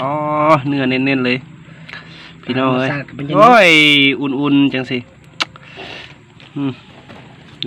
อ๋อเนื้อเน้นๆเลย พี่น้องเอ้ยรสชาติก็เป็นอย่างนี้โอ้ยอุ่นๆจังสิอืม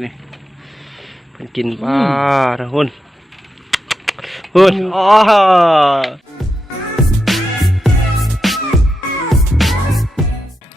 นี่เพิ่นกินปลาทุกคนหุ่นอ๋อ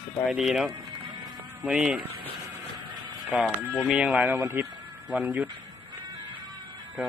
สบายดีเนาะมื้อนี้ก็บ่มีหยังหลายเนาะวันอาทิตย์วันหยุด ก็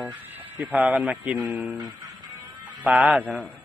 ที่พากันมากินปลาใช่ไหมต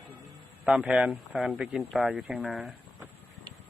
ามแผนพากันไปกินปลาอยู่เที่ยงนา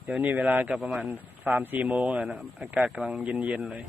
เดี๋ยวนี้เวลาก็ประมาณสามสี่โมงแล้วนะอากาศกำลังเย็นๆเลย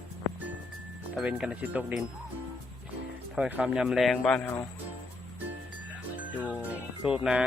ตะเวนกันสิตกดินถ้อยคำยำแรงบ้านเฮาอยู่รูปนา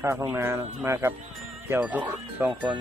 ข้าวท้องนานาะมากับเจียวทุกสองคน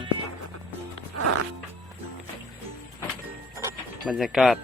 บรรยากาศ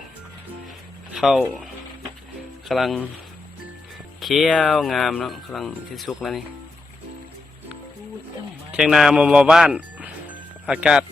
เข้ากำลัง เคี้ยวงามเนาะกำลังที่สุกแล้วนี่เชียงนามามาบ้าน อากาศ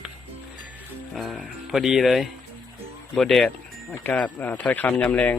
อาพอดีเลยบแดด อากาศอ่าถ้อยคำยำแรง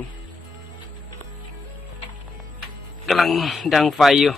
กำลังดังไฟอยู่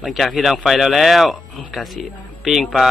หลังจากที่ดังไฟแล้วแล้วกาสิปิ้งปลา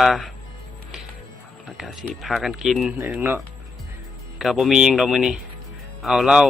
แล้วกาสิพากันกินหนึ่งเนาะกับบะมีหยังดอกมือนี้เอาเหล้า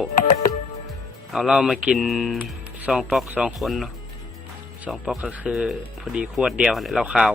เอาเหล้ามากินสองปอกสองคนเนาะสองปอกก็คือพอดีขวดเดียวเหล้าขาว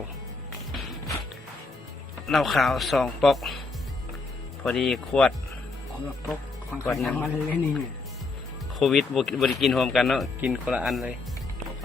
เหล้าขาวสองปอก พอดีขวดของเราพกของก่อนนะน้ำมันเลยนี่เนี่ยโควิดบกิบริกินรวมกันเนาะกินคนละอันเลย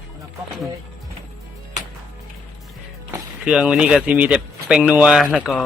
ของเราพกเลยเครื่องวันนี้ก็สิมีแต่แป้งนัวแล้วก็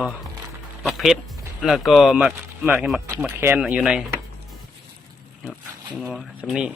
มักเพชรแล้วก็หมักหมักหมักหมักแคนอยู่ในเนาะแป้ งนัวสำนี้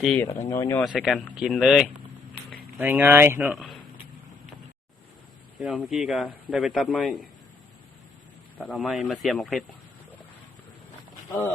จี้แล้วก็ย่อๆใส่กันกินเลยง่ายๆเนาะที่เราเมื่อกี้ก็ได้ไปตัดไม้ตัดเอาไม้มาเสียบหมักเพชรเออ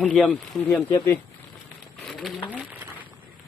คุณเทียมคุณเทียมเสียบดิ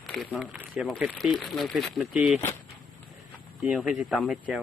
เสียบเนาะเสียบหมักเพชรปีหมักเพชรมาจีจริงๆเพื่อสิตำให้แจว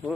โอ้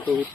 โควิด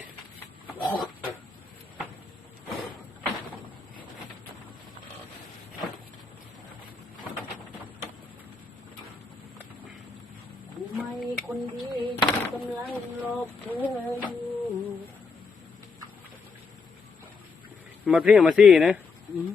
ไม่คนดีกำลังหลอกเธออยู่มาเพี้ยมาซี่นะอืม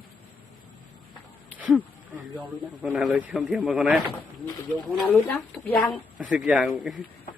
ยอมรู้นะคนนั้นเลยเชื่อมเทียมมาคนนั้นนี่ก็โยงของนารู้นะทุกอย่างสิกอย่าง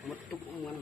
หมดทุกมัน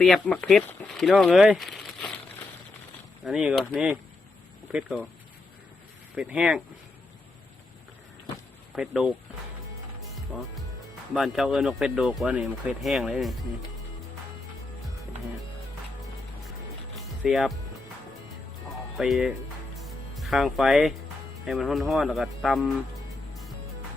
เสียบมักเพชรพี่น้องเอ้ยอันนี้ก็นี่เพชรก็เป็ดแห้งเป็ดโดกบ้านเจ้าเอิญมักเป็ดโดกวะนี่มักเป็ดแห้งเลยนี่เป็ดแห้งเสียบ ไปข้างไฟให้มันห้อนๆแล้วก็ตำ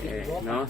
เออเนาะ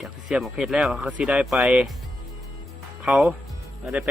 จากที่เสียบหมกเพชรแล้วเขาสิได้ไปเผาแล้วได้ไป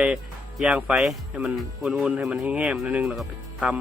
ย่างไฟให้มันอุ่นๆให้มันแห้งๆนิดนึงแล้วก็ไปตำ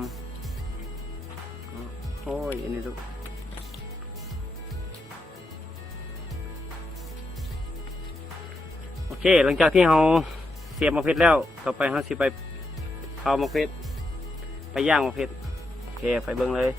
โอ้ยอันนี้ลูกโอเค หลังจากที่เราเสียบหมกเพชรแล้ว ต่อไปเราสิไปเผาหมกเพชรไปย่างหมกเพชรโอเค ไปเบิ่งเลย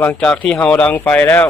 หลังจากที่เฮาดังไฟแล้ว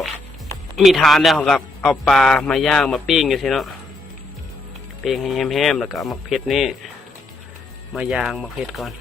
มีทานแล้วเขากับ เอาปลามาย่างมาปิ้งกันสิเนาะปิ้งให้แห้มๆแล้วก็เอาหมักเผ็ดนี่มาย่างหมักเผ็ดก่อน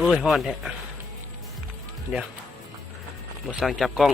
อุ้ยห้อนแท้เดี๋ยวบทสั่งจับกล้อง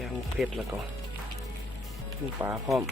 ย่างหมักเผ็ดแล้วก็ ปลาพร้อม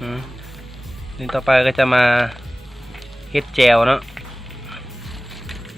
อืมนี่ต่อไปก็จะมาเฮ็ดแจวเนาะ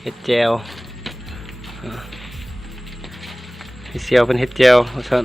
เฮ็ดแจวพี่เสียวเป็นเฮ็ดเจลว่าซั่น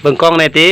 เบิ่งกล้องในอยติ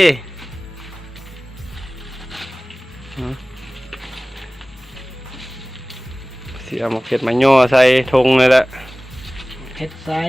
อืมเสียหมกเห็ดมาย่อใส่ธงเลยละเฮ็ดใส่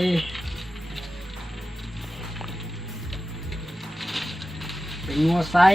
เป็นงัวใส่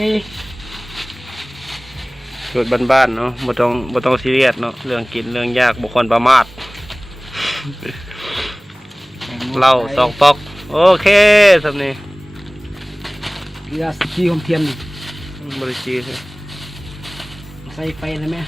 สูตรบ้านๆเนาะบ่ต้องบ่ต้องซีเรียสเนาะเรื่องกินเรื่องยากบุคคลประมาทเหล้าสองปอก โอเคสำนี้เกลือสีหอมเทียมนี่บริจีเลยใส่ไปเลยไหม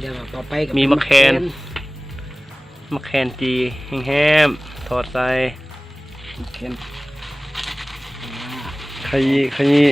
เดี๋ยวต่อไปก็มีเป็มะแคนมะแคนจีแห้งๆทอดใส่มะแคน ขยี้ขยี้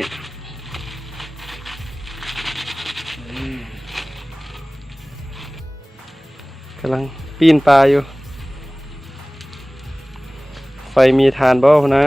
อืมกำลังปีนปลาอยู่ ไฟมีทานบ่พะนะ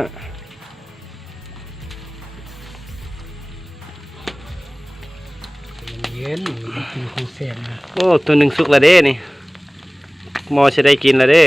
เย็นๆกินของแซ่บนะโอ้ ตัวหนึ่งสุกและเด้นี่หมอจะได้กินและเด้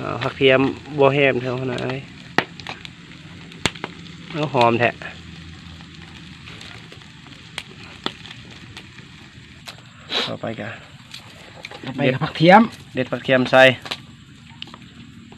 อ่าผักเทียมบัวแฮมเท่านั้นไอ้ เอาหอมแท้ต่อไปกันต่อไปกับผักเทียม เด็ดผักเทียมใส่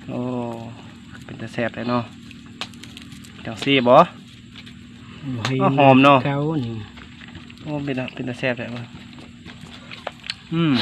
โอ้ เป็นตะแสบเลยเนาะจังซี่บ่ให้อ้าวหอมเนาะเกานี่โอ้ เป็นตะเป็นตะแสบเลยว่ะอืม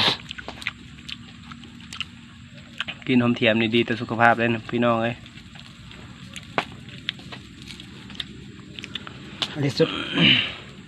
กินหอมเทียมนี่ดีต่อสุขภาพเลยนะพี่น้องเอ้ย อันที่สุด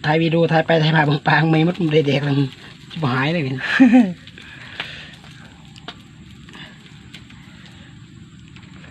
ถ่ายวีดีโอถ่ายไปถ่ายมาบางปางไม่มดมันเด็กๆเลยจะบ่หายเลยนี่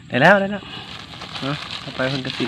ได้แล้วได้แล้วเนาะต่อไปคนกสิ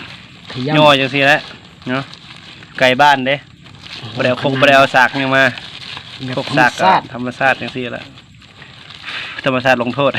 ขยำย่อจังซี่แหล้วเนาะไก่บ้านเด้บ่ได้เอาคงบ่ได้เอาสากหยังมาแบบพวกธรรซามกชาติธรรมชาติจังซี่แหละธรรมชาติลงโทษ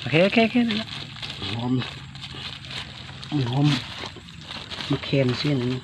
โอเคโอเคโอเคได้แล้วหอมมันหอม มะเขือเส้นนี้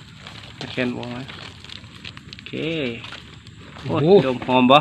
จะเขียนบอกไหมโอเคโอ้ยโอ้โหดมหอมบ่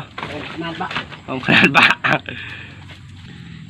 ขนาดบะหอมขนาดบะ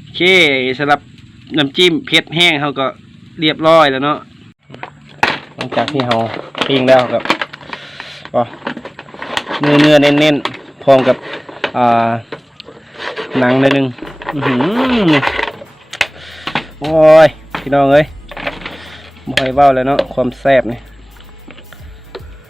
โอเคสำหรับน้ำจิ้มเผ็ดแห้งเขาก็เรียบร้อยแล้วเนาะหลังจากที่เราปิ้งแล้วกับก็เนื้อเนื้อเน้นเน้นๆพร้อมกับอ่าหนังนิดนึง อื้อหือโอ้ยพี่น้องเอ้ย บ่ให้เว้าแล้วเนาะความแซ่บนี่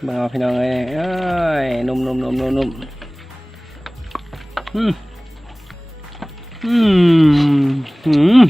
เบิ่งเอาพี่น้องเอ้ยเอ้ยนุ่มนุ่มนุ่มนุ่มนุ่มอืมอืมอืม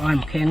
อ่อนแข็ง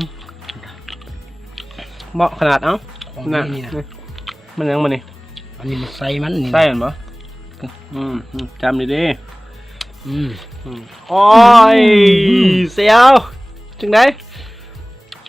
เหมาะขนาดเอ้าของน่ะนี่นะมันยังมันนี่อันนี้มันใส่มันนี่ใส่เห็นปะอืมอืมจำดีดีอืมอืมโอ้ยอืมเสียวจังได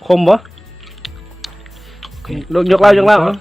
คมปะ ยกยกเล่ายกเล่าเอา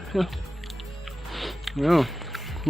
เอา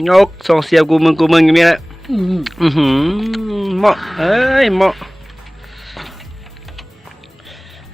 ยกสองเสียบกูมึงกูมึงอย่างนี้แหละอืมอือหือเหมาะเอ้ยเหมาะ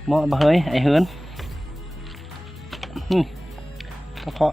เหมาะบ่เฮ้ยไอ้เฮินอืมกระเพาะ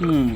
อืม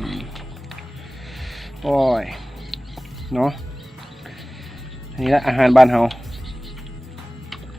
โอ้ยเนาะอันนี้ละอาหารบ้านเฮา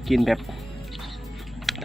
กินแบบ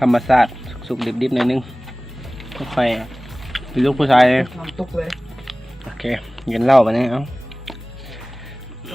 ธรรมชาติสุกๆดิบๆหน่อยนึงค่อยๆเป็นลูกผู้ชายเลยน้ำตุกเลย โอเคเย็นเหล้าไปเนี่ยเอา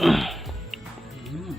อืม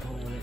โทรเลย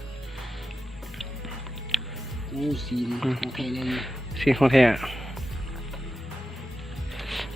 อู้สีนของแท้เลยนี่สิ่งของแท้อะ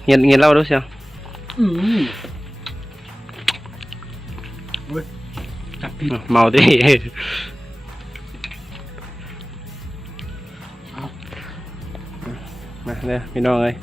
เย็นเย็นเหล้าด้วยเชียวอืมเว้ยจับผิดอืมเมาดิ มาเด้อพี่น้องเอ้ย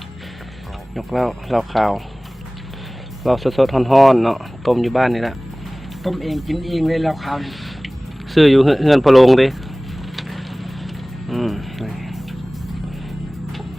ยกเหล้าเหล้าขาวเหล้าสดๆฮ้อนๆเนาะต้มอยู่บ้านนี่ละต้มเองกินเองเลยเราขาวนี่ซื้ออยู่เฮือนเฮือนพะโลงดิอืมนี่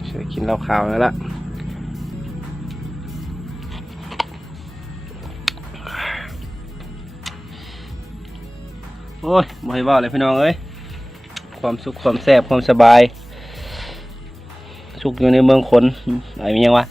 ช่วยกินเหล้าขาวแล้วละโอ้ยบ่ให้เว้าเลยพี่น้องเอ้ยความสุขความแซ่บความสบาย สุขอยู่ในเมืองขนไอ้มียังวะ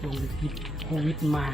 ช่วงวิกฤตโควิดมา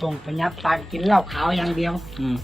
ต้องประหยัดตังค์กินเหล้าขาวอย่างเดียว อืม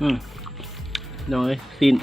อืมน้อยซีน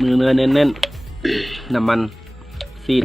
มือเนื้อเน้นเน้นๆน้ำมันซีน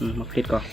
อืมมาเผ็ดก่อน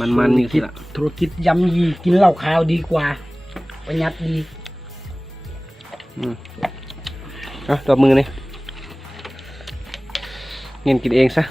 มันมันๆนี่สิละธุรกิจยำยีกินเหล้าขาวดีกว่า ประหยัดดี อืมอะตัวมือนี่ เงินกินเองซะ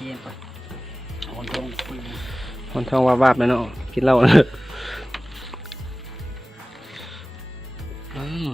กียนไปคนตรงคนท้องวาบาบๆเลยเนาะกินเหล้าอืม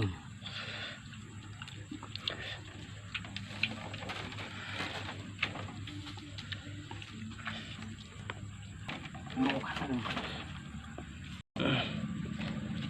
โม่ขัน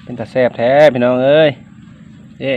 เป็นตาแซ่บแท้พี่น้องเอ้ยเด้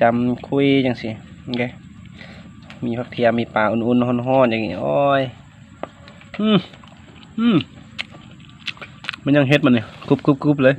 จำคุยจังสิโอเค มีผักเทียมมีปลาอุ่นๆฮ้อนๆอย่างงี้โอ้ยอืมอืมมันยังเฮ็ดมันเนี่ยกรุบกรุบกรุบเลย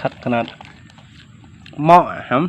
คัดขนาดเหมาะครับ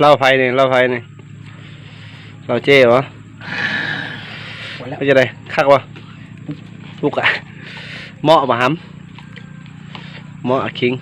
เล่าไฟเนี่ยเล่าไฟเนี่ยเราเจ้เหรอหมดแล้วไม่จะได้คักวะลูกอะเหมาะปะฮัมเหมาะคิง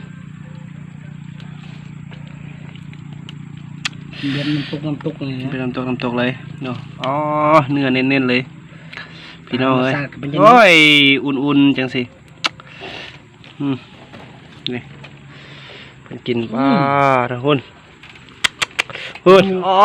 เดือนน้ำตกน้ำตกเลยนะเป็นน้ำตกน้ำตกเลยเนาะอ๋อเนื้อเน้นๆเลย พี่น้องเอ้ยธรรมชาติก็เป็นอย่างนี้โอ้ยอุ่นๆจังสิอืมนี่เป็นกินว้าทุกคนหุ่นอ๋อ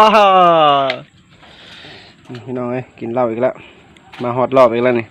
นี่พี่น้องเอ้ยกินเหล้าอีกแล้ว มาฮอตรอบอีกแล้วนี่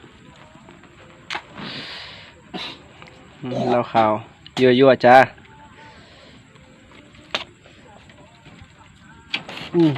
อืมเหล้าขาวยั่วๆจ้าอืม อืม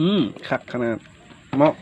อืมคักขนาดเหมาะ